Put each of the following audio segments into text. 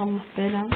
Allah belanı.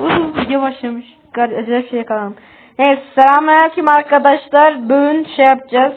Uuu video başlamış. Acayip şey yakalandım. Evet selamünaleyküm arkadaşlar. Bugün şey yapacağız.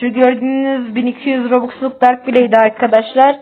Şu gördüğünüz 1200 Robux'luk Dark Blade'i arkadaşlar.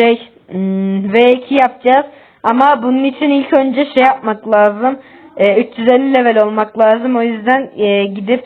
Şey hmm, V2 yapacağız. Ama bunun için ilk önce şey yapmak lazım. E, 350 level olmak lazım. O yüzden e, gidip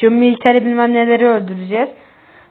şu militeri bilmem neleri öldüreceğiz.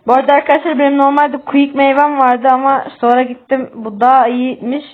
Bu arada arkadaşlar benim normalde quick meyvem vardı ama sonra gittim bu daha iyiymiş.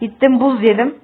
Gittim buz yedim.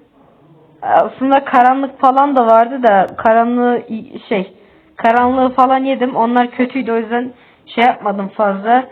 Aslında karanlık falan da vardı da karanlığı şey karanlığı falan yedim. Onlar kötüydü o yüzden şey yapmadım fazla.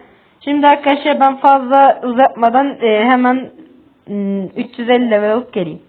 Şimdi arkadaşlar ben fazla uzatmadan e, hemen mm, 350 level alıp geleyim.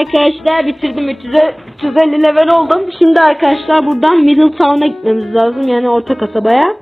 Arkadaşlar bitirdim 300 350 level oldum. Şimdi arkadaşlar buradan Middletown'a gitmemiz lazım yani orta kasabaya.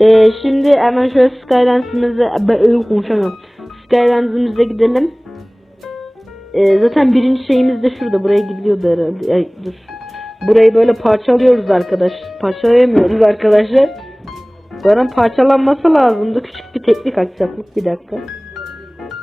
Ee, şimdi hemen şöyle Skylands'ımıza ben öyle konuşamıyorum. Skylands'ımıza gidelim. Ee, zaten birinci şeyimiz de şurada buraya gidiyordu herhalde. Ay, dur. Burayı böyle parçalıyoruz arkadaş. Parçalayamıyoruz arkadaşlar. Buranın parçalanması lazımdı. Küçük bir teknik aksaklık bir dakika.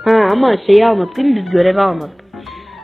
Ha ama şeyi almadık değil mi? Biz görevi almadık.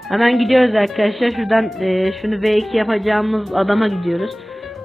Hemen gidiyoruz arkadaşlar. Şuradan e, şunu V2 yapacağımız adama gidiyoruz.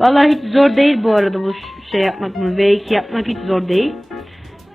Vallahi hiç zor değil bu arada bu şey yapmak mı? V2 yapmak hiç zor değil.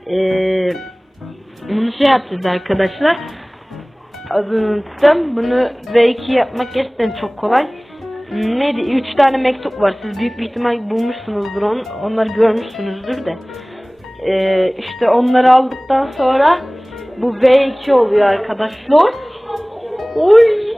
E, bunu şey yapacağız arkadaşlar. Adını unuttum. Bunu V2 yapmak gerçekten çok kolay. Neydi? 3 tane mektup var. Siz büyük bir ihtimal bulmuşsunuzdur onu. Onları görmüşsünüzdür de. E, işte onları aldıktan sonra bu V2 oluyor arkadaşlar. Oy!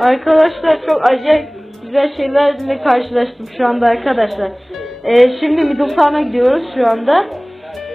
Arkadaşlar çok acayip güzel şeylerle karşılaştım şu anda arkadaşlar. Ee, şimdi Middletown'a gidiyoruz şu anda.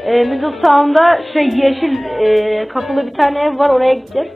Ee, Middletown'da şey yeşil e, kapılı bir tane ev var oraya gideceğiz.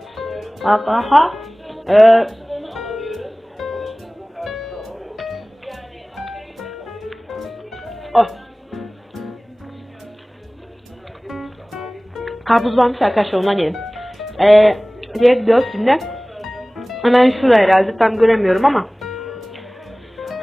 Aha. Ee, oh. Karpuz varmış arkadaşlar ondan yedim. Ee, diye gidiyoruz şimdi. Hemen şuraya herhalde tam göremiyorum ama.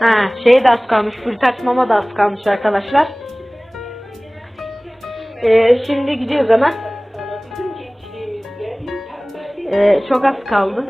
Ha şeye de az kalmış. Fruit açmama da az kalmış arkadaşlar. Ee, şimdi gidiyoruz hemen. Ee, çok az kaldı.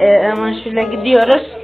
Ee, hemen şöyle gidiyoruz.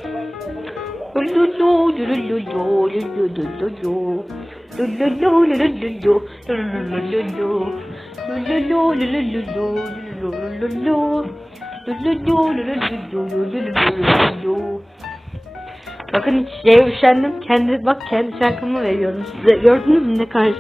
Bakın hiç şeye üşendim. Kendi bak kendi şarkımı veriyorum size. Gördünüz mü ne kadar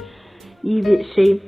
iyi bir şeyim.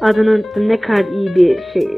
Adını unuttum. Ne kadar iyi bir şey.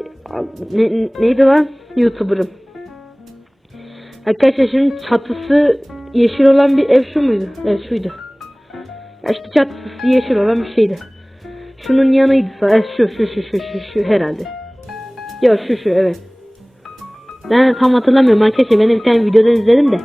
Ne, neydi lan? YouTuber'ım. Arkadaşlar şimdi çatısı yeşil olan bir ev şu muydu? Evet şuydu. Ya işte çatısı yeşil olan bir şeydi. Şunun yanıydı. Evet şu şu şu şu şu şu herhalde. Ya şu şu evet. Ben tam hatırlamıyorum arkadaşlar. Ben de bir tane videodan izledim de.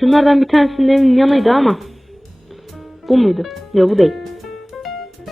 Şunlardan bir tanesinin evinin yanıydı ama. Bu muydu? Yok bu değil.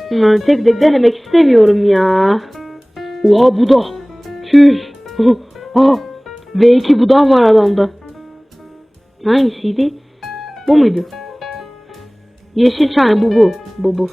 Hmm, tek tek denemek istemiyorum ya. Oha bu da. Çüş. ha. V2 bu da var adamda. Hangisiydi? Bu muydu? Yeşil çay bu bu. Bu bu.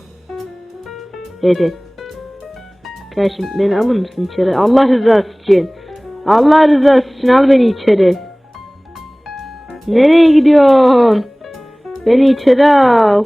Evet evet. Kardeşim beni alır mısın içeri? Allah rızası için. Allah rızası için al beni içeri. Nereye gidiyorsun? Beni içeri al.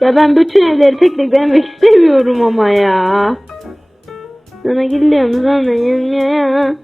Ya ben bütün evleri tek tek denemek istemiyorum ama ya. Sana gidiyorum sana ya.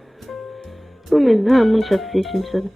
Bu muydu? Ha bunun çatısı için çatı.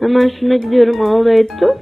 Hemen şuna gidiyorum. Al oraya dur.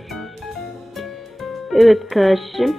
Evet kardeşim.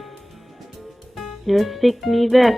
Respect me ver.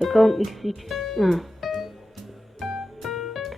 Bakalım XX. Ha.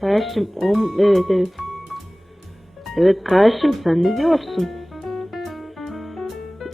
Kardeşim om evet evet. Evet kardeşim sen ne diyorsun?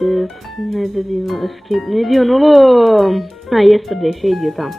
Ee, ne dediğin var? Escape ne diyorsun oğlum? Ha yesterday şey diyor tamam.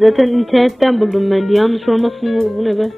Zaten internetten buldum ben. Yanlış olmasının bu ne be?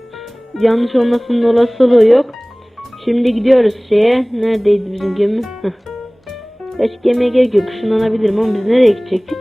Yanlış olmasının olasılığı yok. Şimdi gidiyoruz şeye. Neredeydi bizim gemi? Heh. Gerçi gemiye gerek yok. Işınlanabilirim ama biz nereye gidecektik?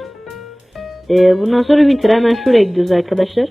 Ee, bundan sonra Winter hemen şuraya gidiyoruz arkadaşlar.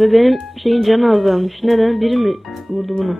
Ve benim şeyin canı azalmış. Neden? Biri mi vurdu bunu?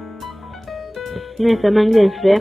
Neyse hemen gidelim şuraya.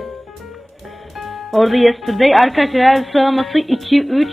Orada yesterday arkadaşlar sıralaması 2 3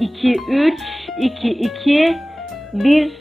2 3 2 2 1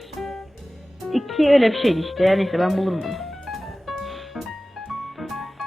2 öyle bir şeydi işte. Ya neyse ben bulurum onu.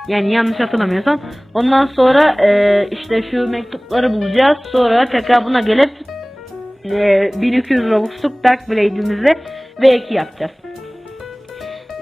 Yani yanlış hatırlamıyorsam. Ondan sonra e, işte şu mektupları bulacağız. Sonra tekrar buna gelip e, 1200 Robux'luk Dark Blade'imizi V2 yapacağız.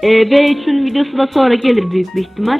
E, V3'ün videosu da sonra gelir büyük bir ihtimal.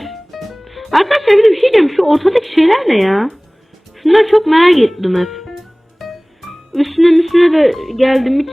Arkadaşlar bir de bir şey diyeceğim. Şu ortadaki şeyler ne ya? Şunları çok merak ettim hep. Üstüne üstüne de geldim hiç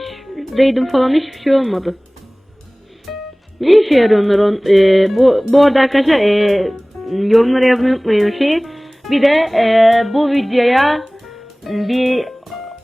değdim falan hiçbir şey olmadı. Ne işe yarıyor onlar on? Ee, bu, bu arada arkadaşlar ee, yorumlara yazmayı unutmayın o şeyi. Bir de ee, bu videoya bir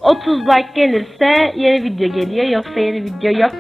30 like gelirse yeni video geliyor. Yoksa yeni video yok.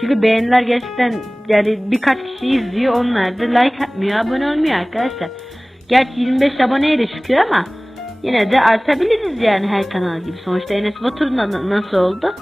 Çünkü beğeniler gerçekten yani birkaç kişi izliyor. Onlar da like atmıyor, abone olmuyor arkadaşlar. Gerçi 25 aboneye de şükür ama yine de artabiliriz yani her kanal gibi. Sonuçta Enes Batur na- nasıl oldu?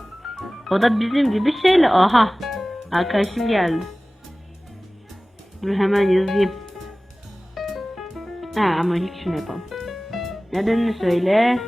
O da bizim gibi şeyle. Aha. Arkadaşım geldi. Dur hemen yazayım. Ha ama ilk şunu yapalım. Nedenini söyle.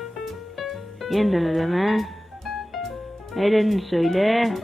Yeniden ödeme. Nedenini söyle.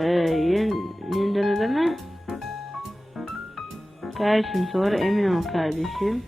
Ee, yen, yeniden ödeme. Kardeşim sonra emin ol kardeşim.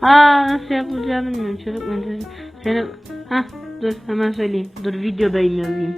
Ha nasıl yapılacağını bilmiyorum çocuk mentalite. Seni ha dur hemen söyleyeyim. Dur videodayım yazayım.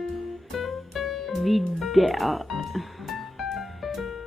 Video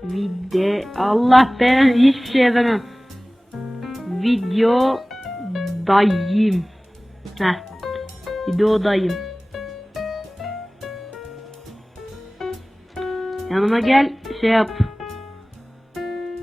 Video Allah ben hiçbir şey yazamam. Video dayım. Heh. Videodayım. Yanıma gel şey yap.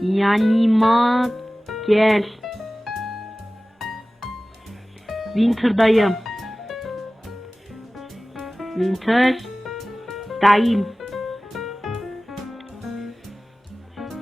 Yanıma gel. Winter'dayım. Winter dayım.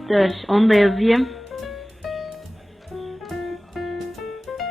Dur onu da yazayım.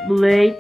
Blade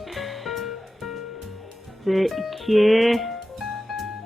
ve 2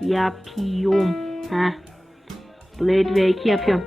yapıyorum. Ha. Blade ve 2 yapıyorum.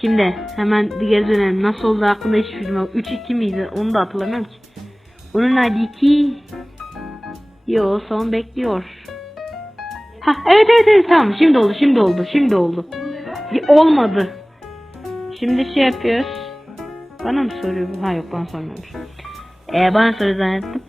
Şimdi hemen geri dönelim. Nasıl oldu hakkında hiç fikrim yok. 3-2 miydi? Onu da hatırlamıyorum ki. Onun adı 2 Yo son bekliyor. Ha evet evet evet tamam şimdi oldu şimdi oldu şimdi oldu. Olmadı. Şimdi şey yapıyoruz. Bana mı soruyor bu? Ha yok bana sormuyormuş. Ee, bana soruyor zannettim.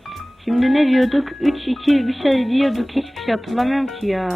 Şimdi ne diyorduk? 3 2 bir şey diyorduk. Hiçbir şey hatırlamıyorum ki ya.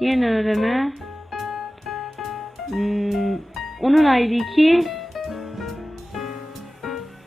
Yeni ödeme. Hmm, onun ID 2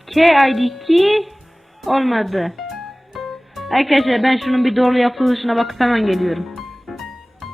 K ID 2 olmadı. Arkadaşlar ben şunun bir doğru yapılışına bakıp hemen geliyorum.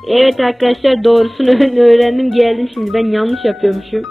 Evet arkadaşlar doğrusunu öğrendim geldim şimdi ben yanlış yapıyormuşum.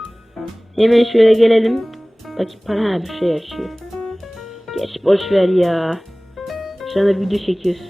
Hemen şöyle gelelim. Bakayım para ha bir şey açıyor. Geç boş ver ya. Şu anda video çekiyoruz.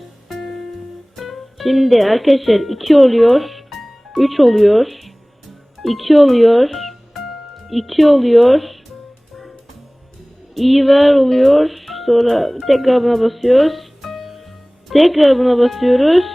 Şimdi arkadaşlar 2 oluyor. 3 oluyor. 2 oluyor. 2 oluyor. İyi ver oluyor. Sonra tekrar buna basıyoruz. Tekrar buna basıyoruz.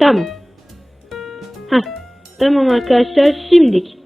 Tamam. Heh. Tamam arkadaşlar şimdik.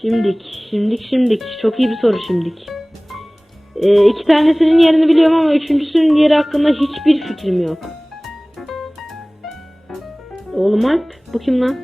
Şimdik, şimdik, şimdik. Çok iyi bir soru şimdik. Ee, iki tanesinin yerini biliyorum ama üçüncüsünün yeri hakkında hiçbir fikrim yok. Oğlum Alp, bu kim lan?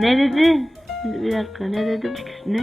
Ne dedi? Bir dakika, ne dedi? Ne?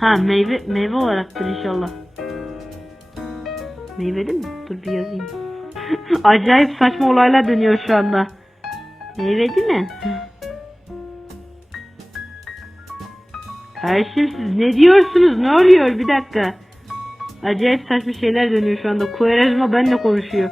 Ha meyve meyve olaraktır inşallah. Meyveli mi? Dur bir yazayım. Acayip saçma olaylar dönüyor şu anda. Meyveli mi? Kardeşim siz ne diyorsunuz? Ne oluyor? Bir dakika. Acayip saçma şeyler dönüyor şu anda. Kuerezma benimle konuşuyor.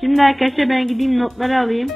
Şimdi arkadaşlar ben gideyim notları alayım.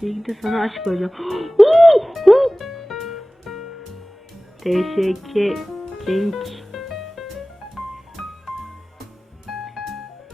Sevgide sana aşk koyacağım. Teşekkür Cenk.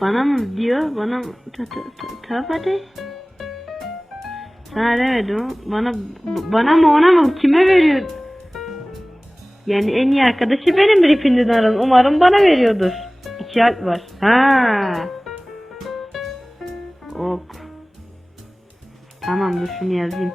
Bana mı diyor? Bana mı? Ta, hadi. Sana demedim. Bana bana mı ona mı? Kime veriyor? Yani en iyi arkadaşı benim Gryffindor'ın. Umarım bana veriyordur. İki alp var. Ha. Ok. Tamam dur şunu yazayım.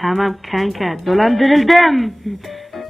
Tamam kanka dolandırıldım.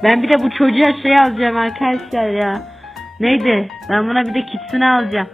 Ben bir de bu çocuğa şey alacağım arkadaşlar ya. Neydi? Ben buna bir de kitsini alacağım.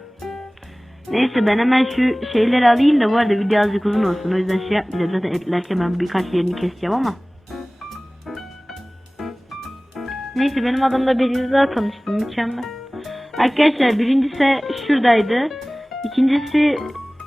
Neyse ben hemen şu şeyleri alayım da bu arada video azıcık uzun olsun. O yüzden şey yapmayacağım. Zaten etlerken ben birkaç yerini keseceğim ama. Neyse benim adamla bir daha tanıştım. Mükemmel. Arkadaşlar birincisi şuradaydı. İkincisi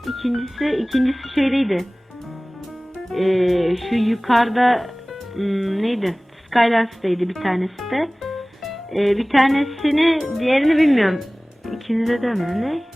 ikincisi ikincisi şeydeydi. Ee, şu yukarıda hmm, neydi? Skylands'taydı bir tanesi de. Ee, bir tanesini diğerini bilmiyorum. İkinize de mi? Ne?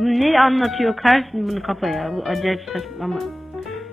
Ne anlatıyor? Karşın bunu kapa ya. Bu acayip saçma.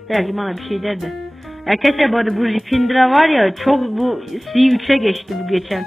Belki bana bir şey der de. Arkadaşlar bu arada bu Ripindra var ya çok bu C3'e geçti bu geçen.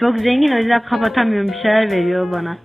Çok zengin o yüzden kapatamıyorum bir şeyler veriyor bana.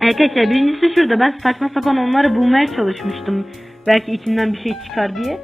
Arkadaşlar birincisi şurada ben saçma sapan onları bulmaya çalışmıştım. Belki içinden bir şey çıkar diye.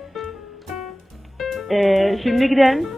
Ee, şimdi gidelim.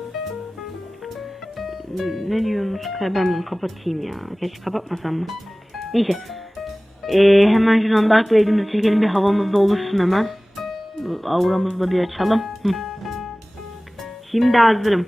Ne diyorsunuz? Ben bunu kapatayım ya. Keşke kapatmasam mı? Neyse. Ee, hemen şuradan Dark Blade'imizi çekelim bir havamızda olursun hemen. Bu auramızı da bir açalım. Hı. Şimdi hazırım.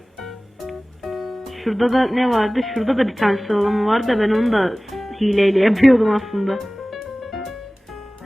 Şurada da ne vardı? Şurada da bir tane sıralama vardı ben onu da hileyle yapıyordum aslında.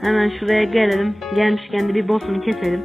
Hemen şuraya gelelim. Gelmişken de bir boss'unu keselim.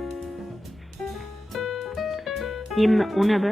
Yeme o ne be?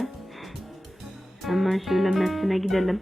Hemen şöyle mesine gidelim.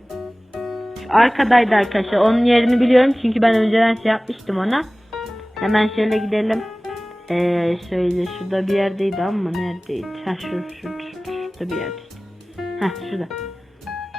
Arkadaydı arkadaşlar. Onun yerini biliyorum çünkü ben önceden şey yapmıştım ona. Hemen şöyle gidelim. Ee, şöyle şurada bir yerdeydi ama neredeydi? Ha şu, şu, şu, şurada bir yerdeydi. Ha şurada.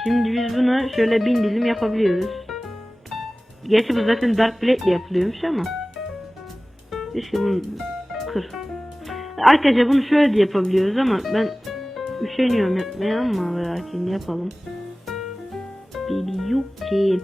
Şimdi biz bunu şöyle bin dilim yapabiliyoruz. Gerçi bu zaten Dark Blade ile yapılıyormuş ama. Keşke bunu kır. Arkadaşlar bunu şöyle de yapabiliyoruz ama ben üşeniyorum yapmaya ama lakin yapalım. Baby Yuki.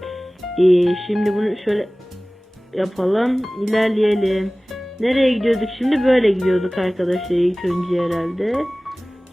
Ee, şimdi bunu şöyle yapalım. ilerleyelim. Nereye gidiyorduk? Şimdi böyle gidiyorduk arkadaşlar ilk önce herhalde.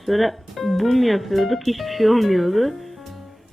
Sonra bum yapıyorduk. Hiçbir şey olmuyordu.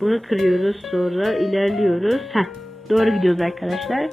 Bunu kırıyoruz. Sonra ilerliyoruz. Heh, doğru gidiyoruz arkadaşlar.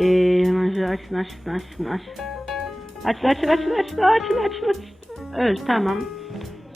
Ee, hemen şöyle açın açın açın açın. Açın açın açın açın açın açın açın. Evet tamam.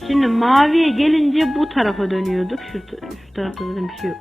Şimdi maviye gelince bu tarafa dönüyorduk. Şu, şu tarafta zaten bir şey yok.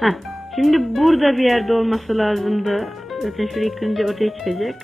Heh. Şimdi burada bir yerde olması lazımdı. Zaten şurayı kırınca ortaya çıkacak.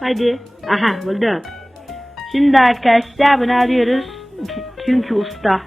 Hadi. Aha bulduk. Şimdi arkadaşlar bunu alıyoruz. Çünkü usta.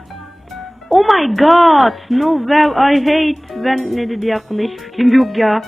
Oh my god. No well I hate. Ben ne dedi hakkında hiç fikrim yok ya.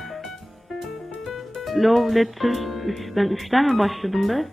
Love letter 3. Ben 3'ten mi başladım be?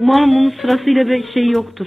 Umarım bunun sırasıyla bir şey yoktur.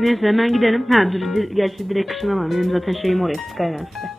Neyse hemen gidelim. Ha dur gerçi direkt kışınamam. Benim zaten şeyim oraya Skylands'te.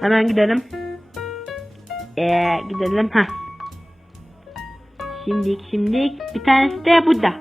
Hemen gidelim. Ee, gidelim. Ha. Şimdilik şimdilik bir tanesi de burada.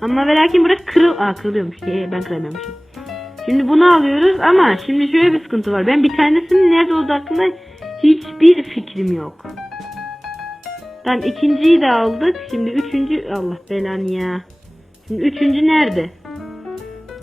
Ama ve lakin burası kırıl... Aa kırılıyormuş. Ee, ben kıramıyormuşum. Şimdi bunu alıyoruz ama şimdi şöyle bir sıkıntı var. Ben bir tanesinin nerede olduğu hakkında hiçbir fikrim yok. Ben ikinciyi de aldık. Şimdi üçüncü... Allah belanı ya. Şimdi üçüncü nerede?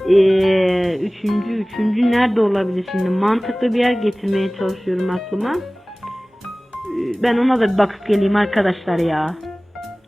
Ee, üçüncü, üçüncü nerede olabilir şimdi? Mantıklı bir yer getirmeye çalışıyorum aklıma. Ee, Ben ona da bir bakıp geleyim arkadaşlar ya.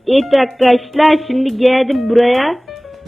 Evet arkadaşlar şimdi geldim buraya.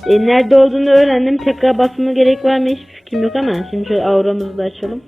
E, nerede olduğunu öğrendim. Tekrar basma gerek var mı hiçbir fikrim yok ama şimdi şöyle auramızı da açalım.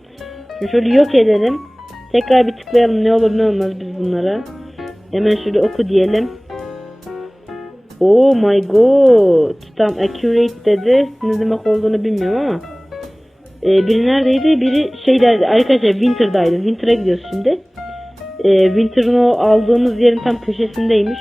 Şimdi şöyle yok edelim. Tekrar bir tıklayalım ne olur ne olmaz biz bunlara. Hemen şöyle oku diyelim. Oh my god. Tam accurate dedi. Ne demek olduğunu bilmiyorum ama. Ee, biri neredeydi? Biri şeydeydi. Arkadaşlar Winter'daydı. Winter'a gidiyoruz şimdi. Ee, Winter'ın o aldığımız yerin tam köşesindeymiş.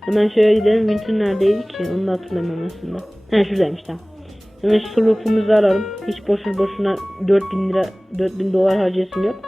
Hemen şöyle gidelim. Winter neredeydi ki? Onu da hatırlamıyorum aslında. He şuradaymış tamam. Hemen şu slurp'umuzu alalım. Hiç boşu boşuna 4000 lira 4000 dolar harcayasın yok.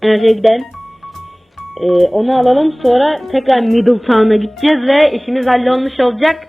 Hemen şöyle gidelim. Ee, onu alalım sonra tekrar Middletown'a gideceğiz ve işimiz hallolmuş olacak.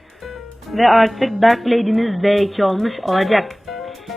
Ve artık Dark Lady'miz V2 olmuş olacak.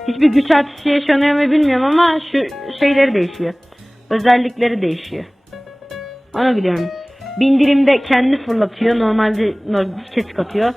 Hiçbir güç artışı yaşanıyor mu bilmiyorum ama şu şeyleri değişiyor. Özellikleri değişiyor. Ona gidiyorum. Bindirimde kendi fırlatıyor. Normalde normal kesik atıyor.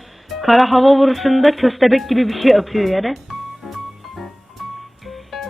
Kara hava vuruşunda köstebek gibi bir şey atıyor yere.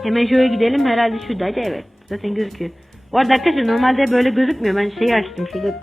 Hemen şöyle gidelim. Herhalde şuradaydı. Evet. Zaten gözüküyor. Bu arada arkadaşlar normalde böyle gözükmüyor. Ben şeyi açtım şurada.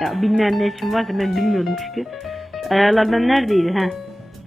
Ya bilmeyenler için varsa ben bilmiyordum çünkü. Ayarlardan neredeydi? He.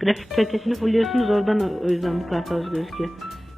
Grafik kalitesini fulluyorsunuz oradan o- yüzden bu kadar fazla gözüküyor.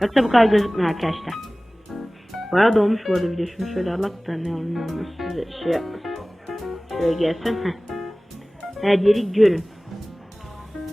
Yoksa bu kadar gözükmüyor arkadaşlar. Bayağı dolmuş bu arada video. Şunu şöyle alak da ne olur ne. Size şey yapmaz. Şöyle gelsem. Heh. Her yeri görün.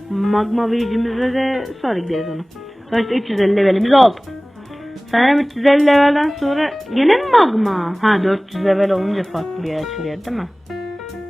Magma vericimize de sonra gideriz onu. Sonuçta 350 levelimiz oldu. Sanırım 350 levelden sonra gene mi magma? Ha 400 level olunca farklı bir yer açılıyor değil mi?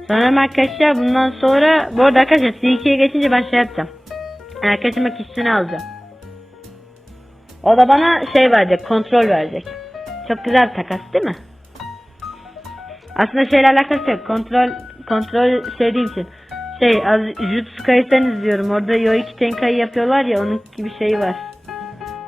Sanırım arkadaşlar bundan sonra bu arada arkadaşlar C2'ye geçince ben şey yapacağım. Arkadaşıma kişisini alacağım. O da bana şey verecek, kontrol verecek. Çok güzel bir takas değil mi? Aslında şeyle alakası yok. Kontrol kontrol sevdiğim için. Şey, az Jutsu Kaisen izliyorum. Orada Yoiki Tenkai yapıyorlar ya onun gibi şey var.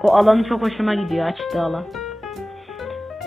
O alanı çok hoşuma gidiyor açtığı alan.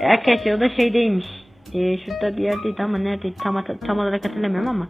E, Arkadaşlar o da şeydeymiş. E, şurada bir yerdeydi ama neredeydi tam, tam olarak hatırlamıyorum ama.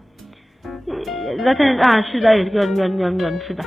E, zaten ha şurada gördüm gördüm gördüm gördüm şurada.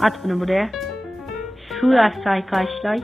At bunu buraya. Şurası arkadaşlar.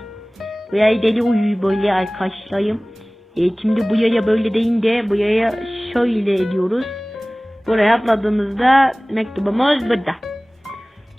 Burayı deli uyu böyle arkadaşlarım. E, şimdi bu yaya böyle değil de bu yaya şöyle ediyoruz. Buraya atladığımızda mektubumuz burada.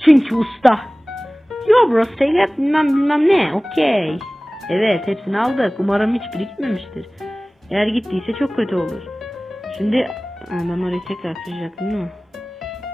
Çünkü usta. Yo bro Seyret bilmem bilmem ne. Okey. Evet hepsini aldık. Umarım hiçbiri gitmemiştir. Eğer gittiyse çok kötü olur. Şimdi Ha, ben orayı tekrar kıracaktım değil mi?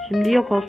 Şimdi yok ol.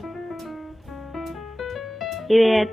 Evet.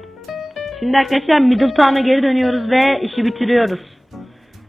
Şimdi arkadaşlar Middletown'a geri dönüyoruz ve işi bitiriyoruz.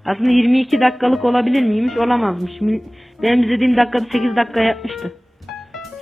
Aslında 22 dakikalık olabilir miymiş? Olamazmış. Benim izlediğim dakikada 8 dakika yapmıştı.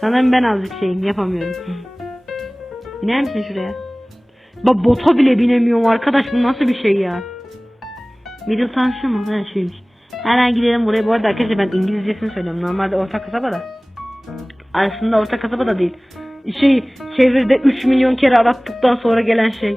Sanırım ben azıcık şeyim yapamıyorum. Biner misin şuraya? Bak bota bile binemiyorum arkadaş bu nasıl bir şey ya? Middletown şu mu? Ha şuymuş. Hemen gidelim buraya. Bu arada arkadaşlar ben İngilizcesini söylüyorum. Normalde orta kasaba da. Aslında orta kasaba da değil. Şey çevirde 3 milyon kere arattıktan sonra gelen şey.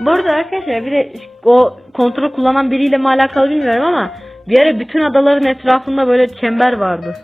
Bu arada arkadaşlar bir de o kontrol kullanan biriyle mi alakalı bilmiyorum ama bir ara bütün adaların etrafında böyle çember vardı.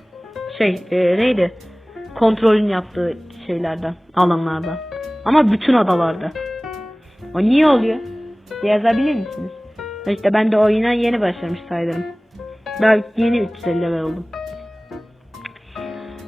Şey e, neydi? Kontrolün yaptığı şeylerden, alanlardan. Ama bütün adalarda. O niye oluyor? Yazabilir misiniz? İşte ben de oyuna yeni başlamış sayılırım. Daha yeni 350 level oldum.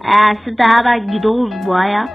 Ee, şimdi hemen gidiyoruz bu aya.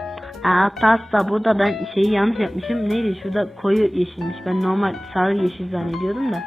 Ee, Tasta burada ben şeyi yanlış yapmışım. Neydi şurada koyu yeşilmiş. Ben normal sarı yeşil zannediyordum da.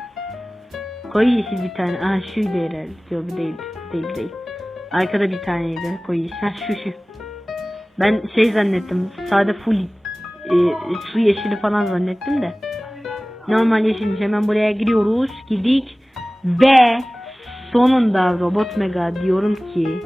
Koyu yeşil bir tane. Aha şuydu herhalde. Yok bu değil. Değil değil. Arkada bir taneydi koyu yeşil. Ha şu şu. Ben şey zannettim. Sade full e, su yeşili falan zannettim de. Normal yeşilmiş. Hemen buraya giriyoruz. Girdik. Ve sonunda robot mega diyorum ki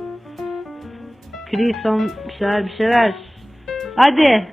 Krison bir şeyler bir şeyler. Hadi.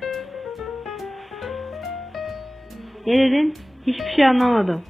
Ne dedin? Hiçbir şey anlamadım.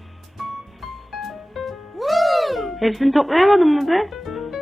Hepsini toplayamadın mı be?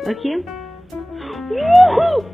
Bakayım. Yuhu!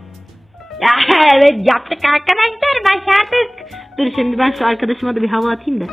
Ya evet yaptık arkadaşlar başardık. Dur şimdi ben şu arkadaşıma da bir hava atayım da.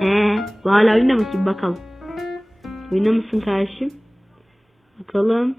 Ee, bu hala mı ki bakalım. Oyunda mısın kardeşim? Bakalım.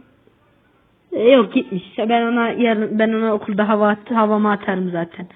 E, yok gitmiş. Ben ona yarın ben ona okulda hava at, havama atarım zaten.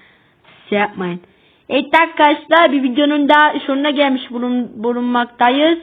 Şey yapmayın. Evet arkadaşlar bir videonun daha sonuna gelmiş bulun, bulunmaktayız.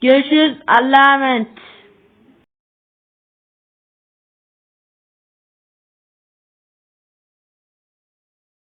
Görüşürüz. Allah'a emanet.